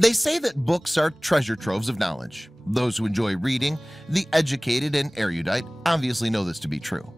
They say that books are treasure troves of knowledge. Those who enjoy reading, the educated and erudite, obviously know this to be true.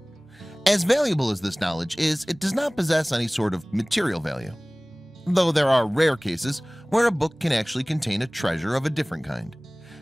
As valuable as this knowledge is, it does not possess any sort of material value. Though there are rare cases where a book can actually contain a treasure of a different kind.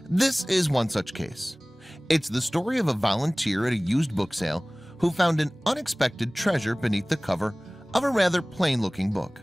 This is one such case. It's the story of a volunteer at a used book sale who found an unexpected treasure beneath the cover of a rather plain-looking book.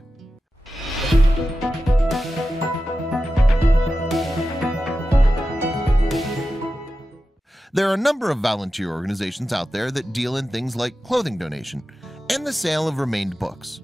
There are a number of volunteer organizations out there that deal in things like clothing donation and the sale of remained books.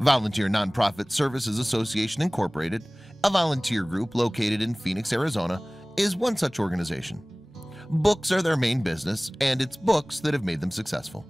Volunteer Nonprofit Services Association Incorporated, a volunteer group located in Phoenix, Arizona, is one such organization. Books are their main business, and it's books that have made them successful.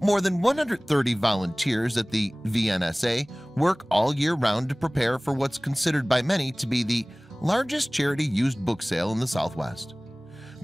More than 130 volunteers at the VNSA work all year round to prepare for what's considered by many to be the largest charity used book sale in the Southwest.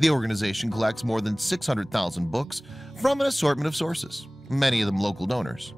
The organization collects more than 600,000 books from an assortment of sources, many of them local donors.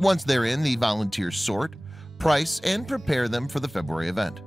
Once they're in, the volunteers sort, price, and prepare them for the February event.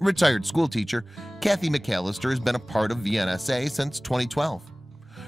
Retired schoolteacher Kathy McAllister has been a part of VNSA since 2012.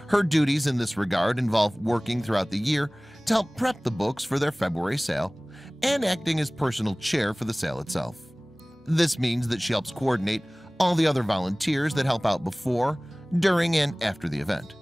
Her duties in this regard involve working throughout the year to help prep the books for their February sale and acting as personal chair for the sale itself. This means that she helps coordinate all the other volunteers that help out before, during, and after the event.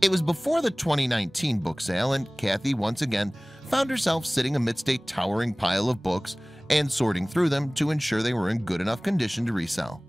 It was before the 2019 book sale and Kathy once again found herself sitting amidst a towering pile of books and sorting through them to ensure they were in good enough condition to resell.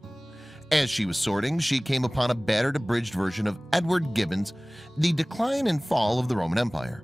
As she was sorting, she came upon a battered abridged version of Edward Gibbon's The Decline and Fall of the Roman Empire.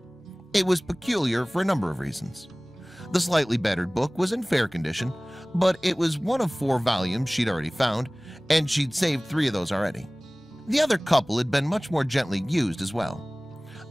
It was peculiar for a number of reasons. The slightly battered book was in fair condition, but it was one of four volumes she'd already found, and she'd saved three of those already. The other couple had been much more gently used as well.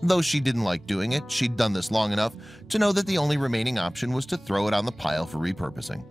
Though she didn't like doing it, she'd done this long enough to know that the only remaining option was to throw it on the pile for repurposing.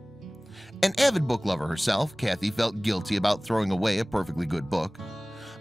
An avid book lover herself, Kathy felt guilty about throwing away a perfectly good book.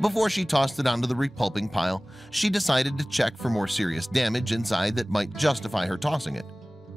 Before she tossed it onto the repulping pile, she decided to check for more serious damage inside that might justify her tossing it.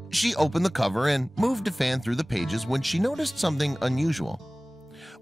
She opened the cover and moved to fan through the pages when she noticed something unusual.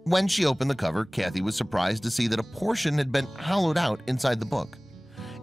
When she opened the cover, Kathy was surprised to see that a portion had been hollowed out inside the book.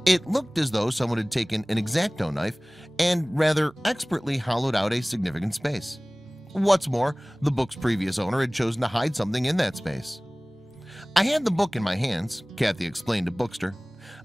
It looked as though someone had taken an X-Acto knife and rather expertly hollowed out a significant space. What's more, the book's previous owner had chosen to hide something in that space. I had the book in my hands, Kathy explained to Bookster.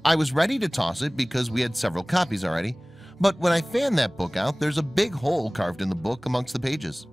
I was ready to toss it because we had several copies already, but when I fanned that book out, there's a big hole carved in the book amongst the pages.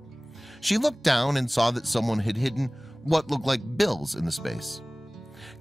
She looked down and saw that someone had hidden what looked like bills in the space.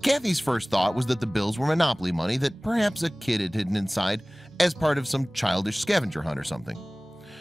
Kathy's first thought was that the bills were Monopoly money that perhaps a kid had hidden inside as part of some childish scavenger hunt or something.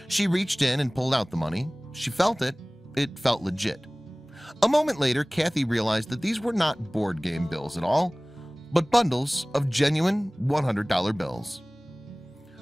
She reached in and pulled out the money. She felt it. It felt legit. A moment later, Kathy realized that these were not board game bills at all, but bundles of genuine $100 bills.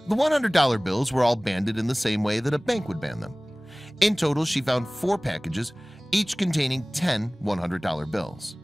The $100 bills were all banded in the same way that a bank would band them. In total, she found four packages, each containing 10 $100 bills.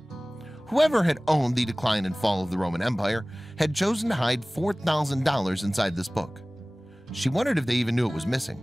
Whoever had owned the decline and fall of the Roman Empire had chosen to hide $4,000 inside this book. She wondered if they even knew it was missing.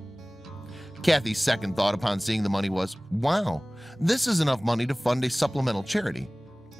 Kathy's second thought upon seeing the money was, wow, this is enough money to fund a supplemental charity.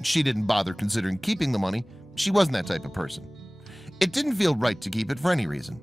She didn't bother considering keeping the money. She wasn't that type of person. It didn't feel right to keep it for any reason.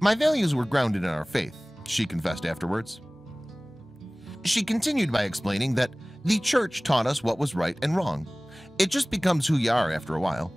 My values were grounded in our faith, she confessed afterwards. She continued by explaining that the church taught us what was right and wrong. It just becomes who you are after a while.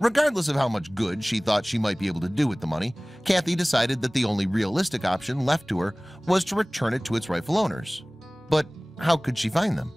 Regardless of how much good she thought she might be able to do with the money, Kathy decided that the only realistic option left to her was to return it to its rightful owners. But how could she find them?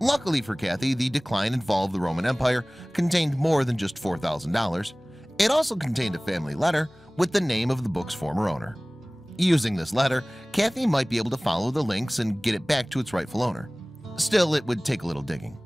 Luckily for Kathy, the decline of the Roman Empire contained more than just $4,000. It also contained a family letter with the name of the book's former owner. Using this letter, Kathy might be able to follow the links and get it back to its rightful owner. Still, it would take a little digging.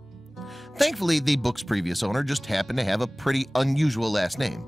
Thankfully, the book's previous owner just happened to have a pretty unusual last name.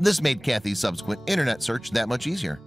This made Kathy's subsequent internet search that much easier.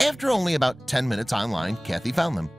After only about 10 minutes online, Kathy found them.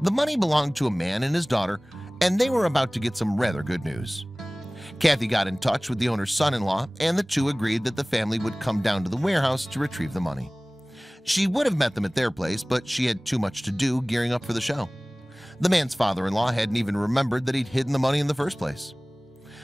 The money belonged to a man and his daughter, and they were about to get some rather good news. Kathy got in touch with the owner's son-in-law, and the two agreed that the family would come down to the warehouse to retrieve the money. She would have met them at their place, but she had too much to do gearing up for the show. The man's father-in-law hadn't even remembered that he'd hidden the money in the first place.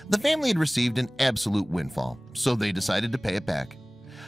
The family had received an absolute windfall, so they decided to pay it back.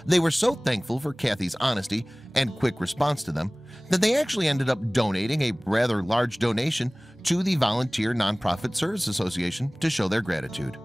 They were so thankful for Kathy's honesty and quick response to them that they actually ended up donating a rather large donation to the Volunteer Nonprofit Service Association to show their gratitude.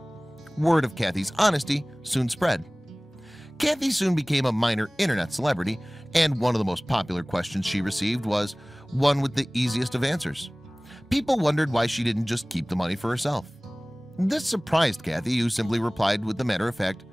Word of Kathy's honesty soon spread. Kathy soon became a minor internet celebrity, and one of the most popular questions she received was one with the easiest of answers. People wondered why she didn't just keep the money for herself. This surprised Kathy, who simply replied with the matter of fact,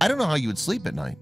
I don't know how you would sleep at night.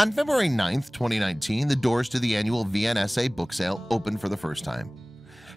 On February 9, 2019, the doors to the annual VNSA book sale opened for the first time.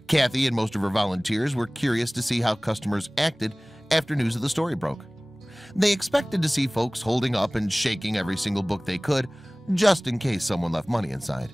Kathy and most of her volunteers were curious to see how customers acted after news of the story broke. They expected to see folks holding up and shaking every single book they could, just in case someone left money inside.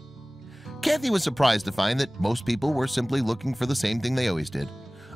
Kathy was surprised to find that most people were simply looking for the same thing they always did,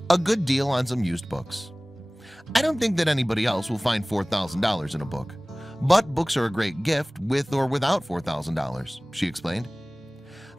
a good deal on some used books. I don't think that anybody else will find $4,000 in a book, but books are a great gift with or without $4,000, she explained.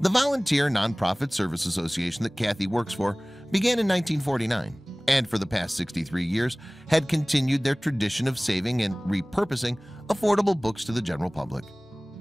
The Volunteer Nonprofit Service Association that Kathy works for began in 1949 and for the past 63 years had continued their tradition of saving and repurposing affordable books to the general public.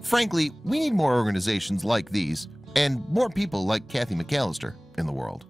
Frankly, we need more organizations like these and more people like Kathy McAllister in the world.